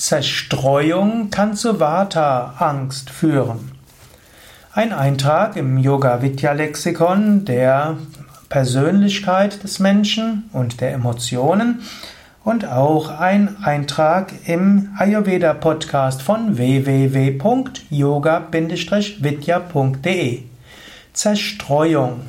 Zerstreuung kann zu Vata-Angst führen. Ein Eintrag im Yoga Vidya Lexikon der Persönlichkeit des Menschen und der Emotionen und auch ein Eintrag im Ayurveda Podcast von www.yoga-vidya.de. Zerstreuung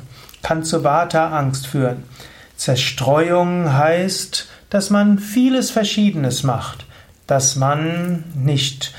kann zu Vata-Angst führen. Zerstreuung heißt, dass man vieles Verschiedenes macht, dass man nicht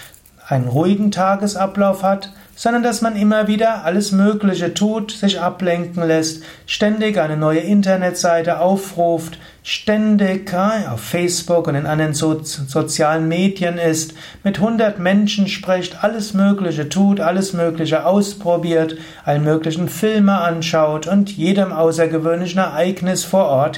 einen ruhigen Tagesablauf hat, sondern dass man immer wieder alles Mögliche tut, sich ablenken lässt, ständig eine neue Internetseite aufruft, ständig auf Facebook und in anderen so sozialen Medien ist, mit hundert Menschen spricht, alles Mögliche tut, alles Mögliche ausprobiert, allen möglichen Filme anschaut und jedem außergewöhnlichen Ereignis vor Ort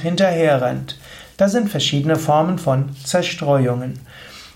hinterherrennt. Das sind verschiedene Formen von Zerstreuungen.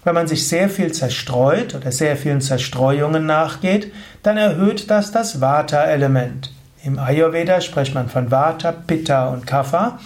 Wenn man sich sehr viel zerstreut oder sehr vielen Zerstreuungen nachgeht, dann erhöht das das Vata-Element. Im Ayurveda spricht man von Vata, Pitta und Kapha.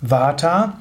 Vata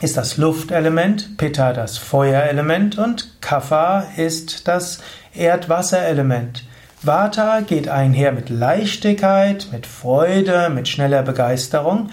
ist das Luftelement, Pitta das Feuerelement und Kapha ist das Erdwasserelement. Vata geht einher mit Leichtigkeit, mit Freude, mit schneller Begeisterung.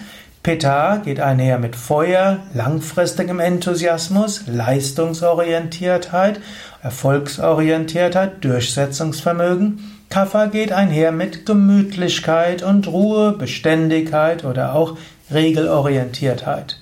Pitta geht einher mit Feuer, langfristigem Enthusiasmus, Leistungsorientiertheit, Erfolgsorientiertheit, Durchsetzungsvermögen. Kapha geht einher mit Gemütlichkeit und Ruhe, Beständigkeit oder auch Regelorientiertheit.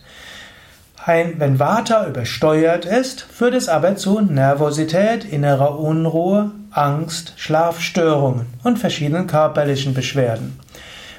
Wenn Vata übersteuert ist, führt es aber zu Nervosität, innerer Unruhe, Angst, Schlafstörungen und verschiedenen körperlichen Beschwerden.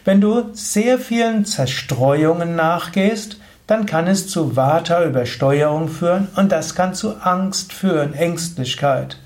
Wenn du sehr vielen Zerstreuungen nachgehst, dann kann es zu Vata-Übersteuerung führen und das kann zu Angst führen, Ängstlichkeit.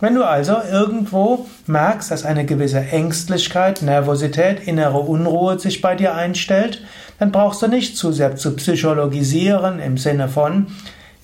Wenn du also irgendwo merkst, dass eine gewisse Ängstlichkeit, Nervosität, innere Unruhe sich bei dir einstellt, dann brauchst du nicht zu sehr zu psychologisieren im Sinne von,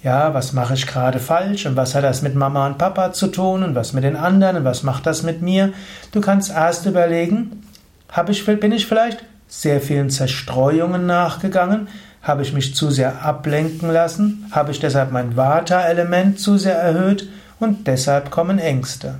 ja, was mache ich gerade falsch und was hat das mit Mama und Papa zu tun und was mit den anderen und was macht das mit mir. Du kannst erst überlegen, habe ich, bin ich vielleicht sehr vielen Zerstreuungen nachgegangen? Habe ich mich zu sehr ablenken lassen? Habe ich deshalb mein Vata-Element zu sehr erhöht? Und deshalb kommen Ängste.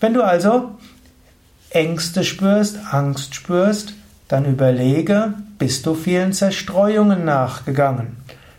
Wenn du also Ängste spürst, Angst spürst, dann überlege, bist du vielen Zerstreuungen nachgegangen?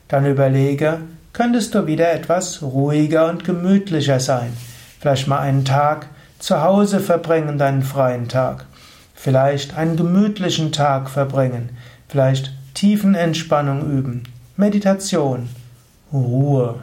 Dann überlege, könntest du wieder etwas ruhiger und gemütlicher sein? Vielleicht mal einen Tag zu Hause verbringen, deinen freien Tag vielleicht einen gemütlichen Tag verbringen, vielleicht Tiefenentspannung üben, Meditation, Ruhe.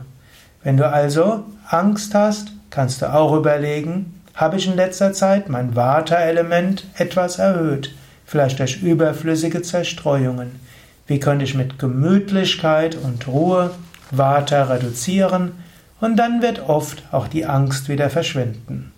Wenn du also Angst hast, kannst du auch überlegen, habe ich in letzter Zeit mein Vata-Element etwas erhöht, vielleicht durch überflüssige Zerstreuungen. Wie könnte ich mit Gemütlichkeit und Ruhe Vata reduzieren? Und dann wird oft auch die Angst wieder verschwinden.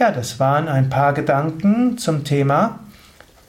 Ja, das waren ein paar Gedanken zum Thema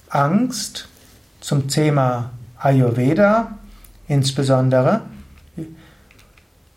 Angst, zum Thema Ayurveda, insbesondere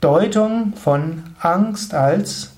Deutung von Angst als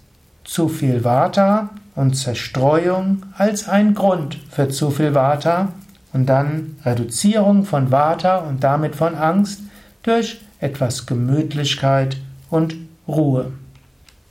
zu viel Vata und Zerstreuung als ein Grund für zu viel Vata und dann Reduzierung von Vata und damit von Angst durch etwas Gemütlichkeit und Ruhe.